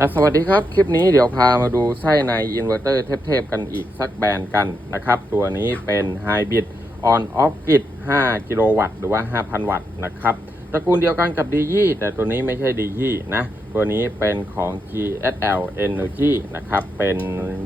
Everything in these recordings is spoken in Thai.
อะสวัสดีครับ คลิปนี้เดี๋ยวพามาดูไส้ในอินเวอร์เตอร์เทพๆกันอีกสักแบรนด์กันนะครับ ตัวนี้เป็น Hybrid On Off Grid 5กิโลวัตต์หรือว่า 5,000 วัตต์นะครับ ตระกูลเดียวกันกับ d ีแต่ตัวนี้ไม่ใช่ d ีนะ ตัวนี้เป็นของ GSL Energy นะครับ เป็น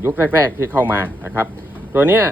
ยุคแรก ๆ ที่เข้ามานะครับ ตัวเนี้ย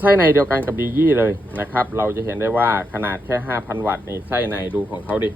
ไส้ในเดียวกันกับ d ีเลยนะครับ เราจะเห็นได้ว่าขนาดแค่ 5,000 วัตต์นี่ไส้ในดูของเขาดิ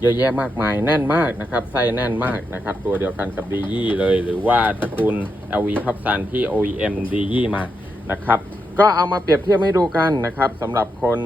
เยอะแยะมากมายแน่นมากนะครับไส้แน่นมากนะครับ ตัวเดียวกันกับดี๒เลย หรือว่าตระกูล LV ท็อปซันที่ OEM ดี๒มานะครับ ก็เอามาเปรียบเทียบให้ดูกันนะครับสำหรับคน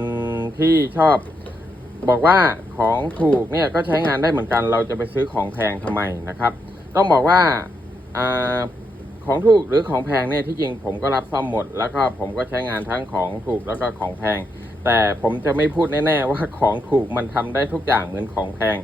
ที่ชอบบอกว่าของถูกเนี่ยก็ใช้งานได้เหมือนกัน เราจะไปซื้อของแพงทำไมนะครับ ต้องบอกว่าอาของถูกหรือของแพงเนี่ยที่จริงผมก็รับซ่อมหมด แล้วก็ผมก็ใช้งานทั้งของถูกแล้วก็ของแพง แต่ผมจะไม่พูดแน่ๆว่าของถูกมันทำได้ทุกอย่างเหมือนของแพง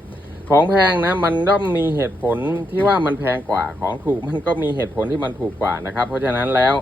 ของแพงนะมันย่อมมีเหตุผลที่ว่ามันแพงกว่าของถูกมันก็มีเหตุผลที่มันถูกกว่านะครับ เพราะฉะนั้นแล้ว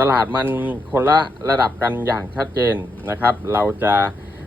ตลาดมันคนละระดับกันอย่างชัดเจนนะครับ เราจะ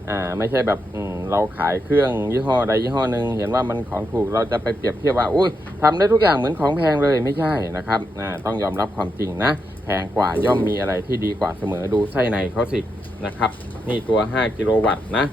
อ่าไม่ใช่แบบอืมเราขายเครื่องยี่ห้อใดยี่ห้อหนึ่งเห็นว่ามันของถูกเราจะไปเปรียบเทียบว่าอุ้ยทำได้ทุกอย่างเหมือนของแพงเลยไม่ใช่นะครับอ่าต้องยอมรับความจริงนะ แพงกว่าย่อมมีอะไรที่ดีกว่าเสมอดูไส้ในเขาสินะครับ นี่ตัว 5 กิโลวัตต์นะ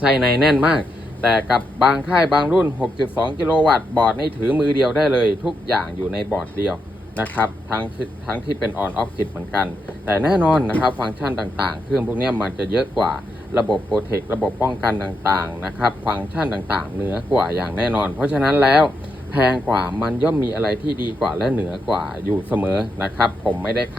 ไส้ในแน่นมาก แต่กับบางค่ายบางรุ่น 6.2 กิโลวัตต์บอร์ดนี่ถือมือเดียวได้เลย ทุกอย่างอยู่ในบอร์ดเดียวนะครับทั้งทั้งที่เป็นออนออฟกิดเหมือนกัน แต่แน่นอนนะครับฟังก์ชันต่างๆ เครื่องพวกนี้มันจะเยอะกว่า ระบบโปรเทคระบบป้องกันต่างๆนะครับฟังก์ชันต่างๆ เหนือกว่าอย่างแน่นอน เพราะฉะนั้นแล้วแพงกว่ามันย่อมมีอะไรที่ดีกว่าและเหนือกว่าอยู่เสมอนะครับ ผมไม่ได้ข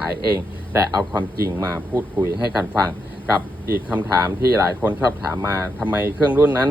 ายเอง แต่เอาความจริงมาพูดคุยให้กันฟัง กับอีกคำถามที่หลายคนชอบถามมาทำไมเครื่องรุ่นนั้น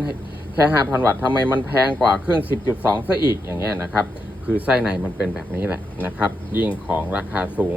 แค่ 5,000 วัตต์ทำไมมันแพงกว่าเครื่อง 10.2ซะอีกอย่างเงี้ยนะครับ คือไส้ในมันเป็นแบบนี้แหละนะครับ ยิ่งของราคาสูง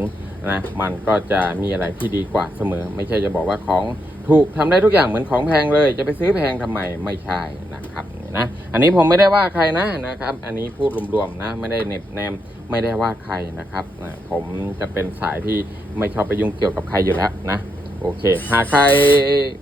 นะมันก็จะมีอะไรที่ดีกว่าเสมอ ไม่ใช่จะบอกว่าของ ถูกทำได้ทุกอย่างเหมือนของแพงเลย จะไปซื้อแพงทำไมไม่ใช่นะครับนี่นะอันนี้ผมไม่ได้ว่าใครนะนะครับ อันนี้พูดรวมๆนะ ไม่ได้เน็บแนมไม่ได้ว่าใครนะครับผมจะเป็นสายที่ไม่ชอบไปยุ่งเกี่ยวกับใครอยู่แล้วนะโอเค หากใคร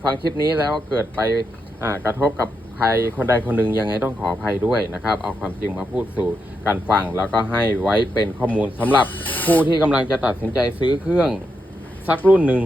ฟังคลิปนี้แล้วเกิดไปกระทบกับใครคนใดคนหนึ่งยังไงต้องขออภัยด้วยนะครับ เอาความจริงมาพูดสู่กันฟัง แล้วก็ให้ไว้เป็นข้อมูลสำหรับผู้ที่กำลังจะตัดสินใจซื้อเครื่องสักรุ่นหนึ่ง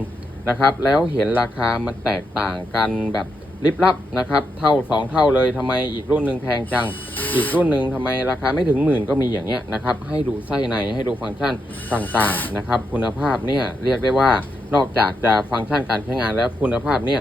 นะครับ แล้วเห็นราคามันแตกต่างกันแบบลิบลับนะครับ เท่า 2 เท่าเลยทำไมอีกรุ่นหนึ่งแพงจัง อีกรุ่นหนึ่งทำไมราคาไม่ถึงหมื่นก็มีอย่างเงี้ยนะครับ ให้ดูไส้ในให้ดูฟังก์ชันต่างๆนะครับ คุณภาพเนี่ยเรียกได้ว่านอกจากจะฟังก์ชันการใช้งานแล้วคุณภาพเนี่ย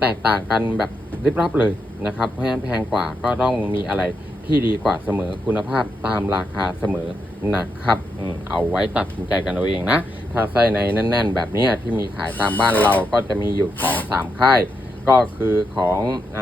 แตกต่างกันแบบริบลับเลยนะครับเพราะฉะนั้นแพงกว่าก็ต้องมีอะไร ที่ดีกว่าเสมอคุณภาพตามราคาเสมอนะครับอเอาไว้ตัดสินใจกันเอาเองนะ ถ้าไส้ในแน่น ๆ แบบนี้ที่มีขายตามบ้านเราก็จะมีอยู่ของสามค่าย ก็คือของอ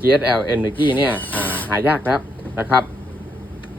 GSL Energy เนี่ยาหายากแล้วนะครับ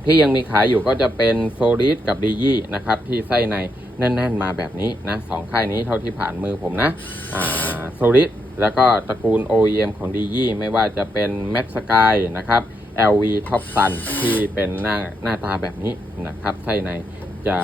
ที่ยังมีขายอยู่ก็จะเป็นโซลิดกับดียี่นะครับที่ไส้ในแน่น ๆ มาแบบนี้นะสองค่ายนี้เท่าที่ผ่านมือผมนะโซลิดแล้วก็ตระกูล OEM ของดียี่ไม่ว่าจะเป็น Max Sky นะครับ LV Top Sun ที่เป็นหน้าหน้าตาแบบนี้นะครับไส้ในจะ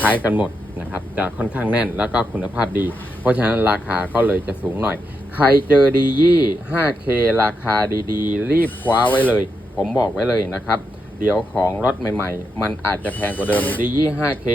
คล้ายกันหมดนะครับจะค่อนข้างแน่นแล้วก็คุณภาพดี เพราะฉะนั้นราคาก็เลยจะสูงหน่อย ใครเจอดียี่ 5K ราคาดีๆ รีบคว้าไว้เลย ผมบอกไว้เลยนะครับ เดี๋ยวของรถใหม่ๆ มันอาจจะแพงกว่าเดิมดียี่ 5K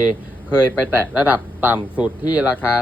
เคยไปแตะระดับต่ำสุดที่ราคา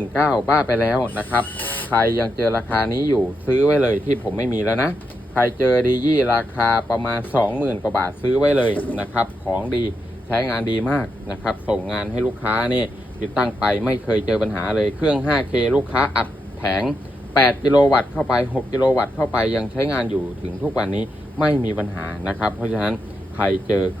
29,000บ้าไปแล้วนะครับ ใครยังเจอราคานี้อยู่ซื้อไว้เลยที่ผมไม่มีแล้วนะ ครเจอดียี่ราคาประมาณ 20,000 กว่าบาทซื้อไว้เลยนะครับ ของดีใช้งานดีมากนะครับ ส่งงานให้ลูกค้านี่ติดตั้งไปไม่เคยเจอปัญหาเลยเครื่อง 5K ลูกค้าอัดแผง 8 กิโลวัตต์เข้าไป 6 กิโลวัตต์เข้าไปยังใช้งานอยู่ถึงทุกวันนี้ไม่มีปัญหานะครับ เพราะฉะนั้นใครเจอเค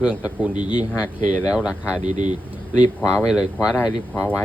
รื่องตระกูลดียี่ 5K แล้วราคาดีๆ รีบคว้าไว้เลยคว้าได้รีบคว้าไว้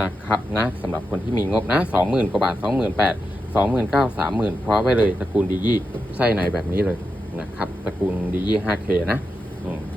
นะครับนะสำหรับคนที่มีงบนะ 20,000 กว่าบาท 28,000 29,000 30,000คว้าไวเลยตระกูลดียี่ไส้ในแบบนี้เลยนะครับตระกูลดียี่ 5K นะ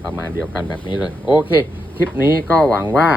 ประมาณเดียวกันแบบนี้เลย โอเค คลิปนี้ก็หวังว่า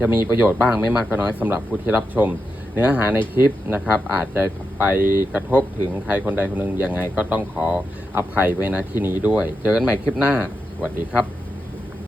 จะมีประโยชน์บ้างไม่มากก็น้อยสำหรับผู้ที่รับชม เนื้อหาในคลิปนะครับ อาจจะไปกระทบถึงใครคนใดคนหนึ่งยังไงก็ต้องขออภัยไว้นะที่นี้ด้วย เจอกันใหม่คลิปหน้าสวัสดีครับ